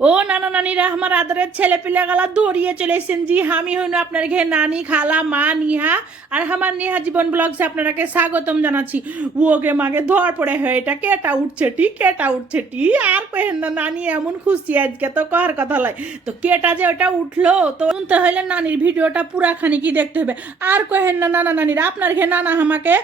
ও নানা নানিরা, আমার আদরের ছেলে পিলে গেলা দৌড়িয়ে চলে এসেছেন। জি, আমি হইন আপনার ঘে নানি খালা, মা, নিহা, আর আমার নিহা জীবন ব্লগসে আপনারাকে স্বাগতম জানাচ্ছি। ওকে মাকে ধর পড়ে হয়ে, এটা কেটা উঠছে টি, কেটা উঠছে টি, আর কহেন না, নানি এমন খুশি আজকে তো কহার কথা লয় তো কেটা যে ওটা উঠল, তো শুনতে হইলে নানির ভিডিওটা পুরাখানি কি দেখতে হবে আর কহেন না, নানা নানিরা, আপনার ঘে নানা আমাকে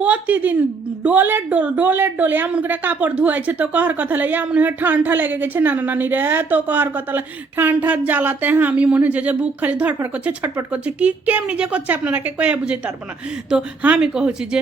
প্রতিদিন ডোলের ডোল ডোলের ডোলে এমন করে কাপড় ধোয়াইছে, তো কহার কথা লাগে, এমন হয়ে ঠান্ডা লেগে গেছে, নানা নানি রে, তো কহার কথা লাগে ঠান্ডার জ্বালাতে আমি মনে হচ্ছে যে বুক খালি ধরফড় করছে, ছটফট করছে, কি কেমনি যে করছে আপনারাকে কয়ে বুঝাইতে পারব না। তো আমি কহছি যে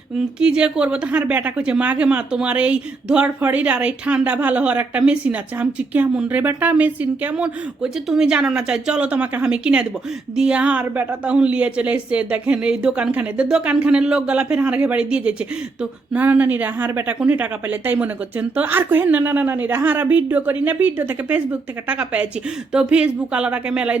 কি যে করব, তো হার বেটা করছে মাগে মা, তোমার এই ধরফড়ির আর এই ঠান্ডা ভালো হওয়ার একটা মেশিন আছে। আমি কেমন রে বেটা মেশিন কেমন? কইছে, তুমি জানো না, চাই, চলো তোমাকে আমি কিনে দেবো। দিয়া আর বেটা তখন লিয়ে চলে এসছে, দেখেন এই দোকানখানে দোকানখানের লোক গলা ফের হাঁড়কে বাড়ি দিয়ে যাচ্ছে। তো নানা নানিরা, হার বেটা, কোনে টাকা পেলে? তাই মনে করছেন। তো আর কহেন না নানা নানিরা, হারা ভিডিও করি না, ভিডিও থেকে ফেসবুক থেকে টাকা পেয়েছি। তো ফেসবুক আলারাকে মেলায়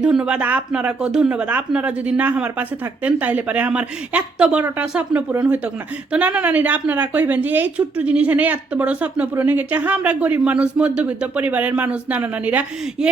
ধন্যবাদ। আপনারা আপনারাকেও ধন্যবাদ। আপনারা যদি না আমার পাশে থাকতেন তাহলে পারে আমার এত বড়টা স্বপ্ন পূরণ হইতো না। তো নানা নানিরা, আপনারা কইবেন যে, এই ছোট্ট জিনিস এনে এত বড় স্বপ্ন পূরণ হয়ে গেছে। আমরা গরিব মানুষ, মধ্যবিত্ত পরিবারের মানুষ, নানা নানিরা,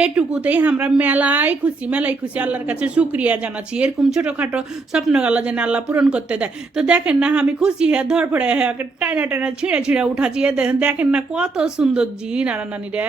এইটুকুতেই আমরা মেলায় খুশি মেলায় খুশি। আল্লাহর কাছে শুক্রিয়া জানাচ্ছি। এরকম ছোটোখাটো স্বপ্নগুলো যেন আল্লাহ পূরণ করতে দেয়। তো দেখেন না, আমি খুশি হয়ে ধর পড়ে হয়ে টাইনা টাইনা ছিঁড়ে ছিঁড়ে উঠাচ্ছি। দেখেন না কত সুন্দর জি নানা নানি রে।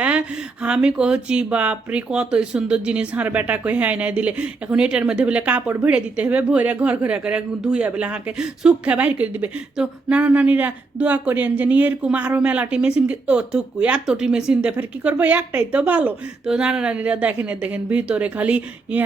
আমি কহছি বাপরে, কতই সুন্দর জিনিস, হার বেটা কই হ্যাঁ নাই দিলে। এখন এটার মধ্যে বলে কাপড় ভেড়ে দিতে হবে ভরে ঘর ঘরে করে ধুইয়া বলে হাঁকে সুক্ষা বাইর করে দিবে। তো নানা নানিরা দোয়া করেন যে এরকম আরও মেলাটি মেশিন ও থুকু, এতটি মেশিন দিয়ে ফের কী করব? একটাই তো ভালো। তো নানা নানিরা দেখেন দেখেন ভিতরে খালি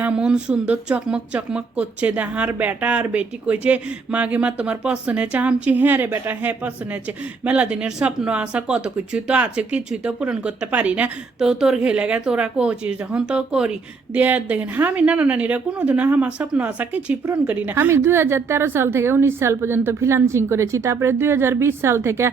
এমন সুন্দর চকমক চকমক করছে দেহার বেটা আর বেটি কইছে মাগে মা তোমার পছন্দ হয়েছে আমছি হ্যাঁ রে বেটা হ্যাঁ পছন্দ হয়েছে। মেলা দিনের স্বপ্ন, আশা, কত কিছুই তো আছে, কিছুই তো পূরণ করতে পারি না। তো তোর ঘে লাগে তোরা কহছিস যখন তো করি, দিয়ে দেখেন, আমি নানা নানিরা কোনোদিনও আমার স্বপ্ন, আশা, কিছুই পূরণ করি না। আমি দুই হাজার তেরো সাল থেকে উনিশ সাল পর্যন্ত ফ্রিলান্সিং করেছি, তারপরে দুই হাজার বিশ সাল থেকে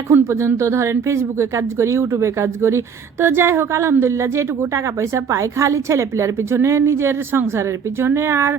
এখন পর্যন্ত ধরেন ফেসবুকে কাজ করি ইউটিউবে কাজ করি। তো যাই হোক, আলহামদুলিল্লাহ, যেটুকু টাকা পয়সা পাই, খালি ছেলে পিলার পিছনে, নিজের সংসারের পিছনে, আর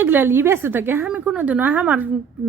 এগুলা নিয়ে ব্যস্ত থাকে। আমি কোনোদিনও, আমার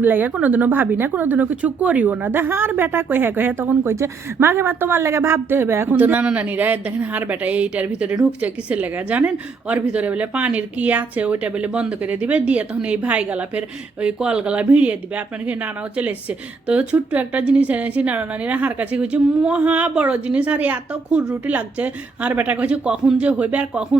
লেগে কোনোদিনও ভাবি না কোনোদিনও কিছু করিও না। দেখ হার বেটা কহে কহে তখন কইছে মাকে মা তোমার লেগে ভাবতে হবে এখন তো নানা নানিরা দেখেন হার বেটা এইটার ভিতরে ঢুকছে কিসের লেগে? জানেন? ওর ভিতরে বলে পানির কি আছে ওইটা বলে বন্ধ করে দিবে দিয়ে তখন এই ভাই গালা ফের ওই কল গালা ভিড়িয়ে দিবে। আপনার ঘরে নানাও চলে এসছে। তো ছোট্ট একটা জিনিস এনেছি নানা নানিরা হার কাছে কইছে মহা বড় জিনিস আর এত খুররুটি লাগছে। আর বেটা কইছে কখন যে হইবে আর কখন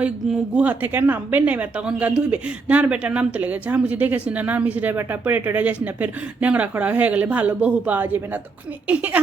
ওই গুহা থেকে নামবে নেবে তখন গা ধুইবে। নার বেটা নামতে লেগেছে। আমি দেখেছি না মিশিরে বেটা পেড়ে টেড়ে যাস না ফের ন্যাংরা খড়া হয়ে গেলে ভালো বহু পাওয়া যাবে না তখন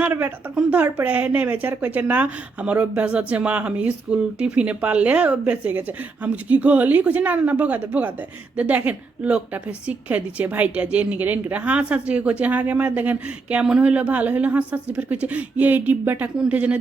আর বেটা তখন ধর পড়ে নেমেছে আর কইছে, না, আমার অভ্যাস আছে মা, আমি স্কুল টিফিনে পারলে হয়ে গেছে। আমি কি কহলি কইছে, না না না, ভোগাতে ভোগাতে। তো দেখেন লোকটা ফের শিক্ষা দিচ্ছে, ভাইটা যে এনকে এনকে হাঁ শাস্ত্রীকে কইছে হ্যাঁ গে মা, দেখেন কেমন হইল, ভালো হইল। হাঁ শাস্ত্রী ফের কইছে, এই ডিব্বাটা কোনটা যেন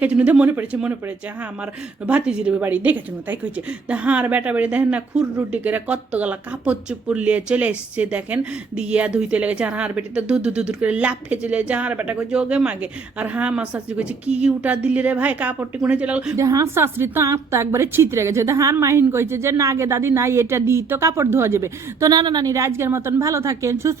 তো মনে পড়েছে মনে পড়েছে হ্যাঁ আমার ভাতিজির বাড়ি দেখেছিল তাই কইছে? তা হ্যাঁ আর বেটা বাড়ি দেখেন না, খুর রুটি করে কতগুলা কাপড় চুপুর নিয়ে চলে এসছে, দেখেন, দিয়ে ধুইতে লেগেছে, আর হার বেটি তো দূর করে লাফে চলে যাচ্ছে হার বেটা কইছে, ওগে মাগে। আর হ্যাঁ আমার শাশুড়ি কইছে, কি উটা দিলি রে ভাই? কাপড়টি কোনে চলে গেল। যে হ্যাঁ শাশুড়ি তো আত্মা একবারে ছিতরে গেছে। তো হার মাহিন কইছে যে, না গে দাদি না এটা দিই তো কাপড় ধোয়া যাবে। তো নানা নানিরা আজকের মতন ভালো থাকেন, সুস্থ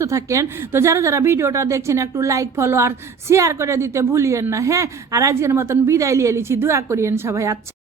থাকেন। তো যারা যারা ভিডিওটা দেখছেন, একটু লাইক ফলো আর শেয়ার করে দিতে ভুলিয়েন না হ্যাঁ? আর আজকের মতন বিদায় নিয়ে লিছি দোয়া করিয়েন সবাই। আচ্ছা।